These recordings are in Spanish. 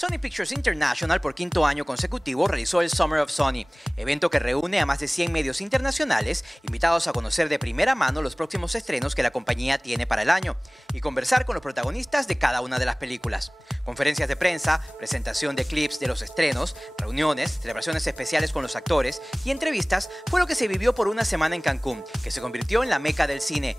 Sony Pictures International por quinto año consecutivo realizó el Summer of Sony, evento que reúne a más de 100 medios internacionales invitados a conocer de primera mano los próximos estrenos que la compañía tiene para el año y conversar con los protagonistas de cada una de las películas. Conferencias de prensa, presentación de clips de los estrenos, reuniones, celebraciones especiales con los actores y entrevistas fue lo que se vivió por una semana en Cancún, que se convirtió en la meca del cine,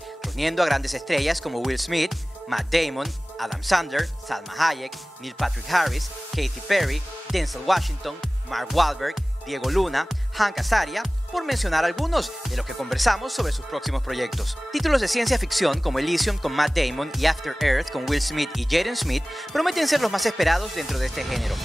reuniendo a grandes estrellas como Will Smith, Matt Damon, Adam Sandler, Salma Hayek, Neil Patrick Harris, Katy Perry, Denzel Washington, Mark Wahlberg, Diego Luna, Hank Azaria, por mencionar algunos de los que conversamos sobre sus próximos proyectos. Títulos de ciencia ficción como Elysium con Matt Damon y After Earth con Will Smith y Jaden Smith prometen ser los más esperados dentro de este género.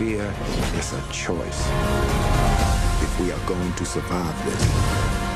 Fear is a choice. If we are going to survive this,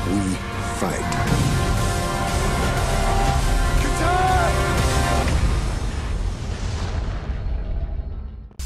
we fight.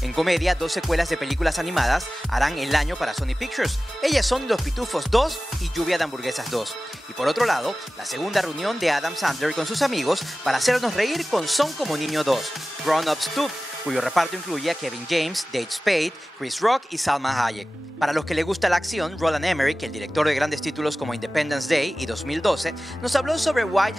En comedia, dos secuelas de películas animadas harán el año para Sony Pictures. Ellas son Los Pitufos 2 y Lluvia de Hamburguesas 2. Y por otro lado, la segunda reunión de Adam Sandler con sus amigos para hacernos reír con Son como Niño 2, Grown Ups 2, cuyo reparto incluye a Kevin James, Dave Spade, Chris Rock y Salma Hayek. Para los que le gusta la acción, Roland Emmerich, el director de grandes títulos como Independence Day y 2012, nos habló sobre White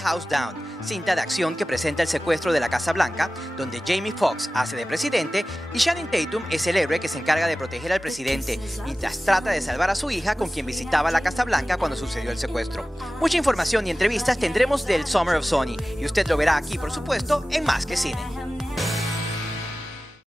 House Down, cinta de acción que presenta el secuestro de la Casa Blanca, donde Jamie Foxx hace de presidente y Shannon Tatum es el héroe que se encarga de proteger al presidente mientras trata de salvar a su hija con quien visitaba la Casa Blanca cuando sucedió el secuestro. Mucha información y entrevistas tendremos del Summer of Sony y usted lo verá aquí, por supuesto, en Más que Cine.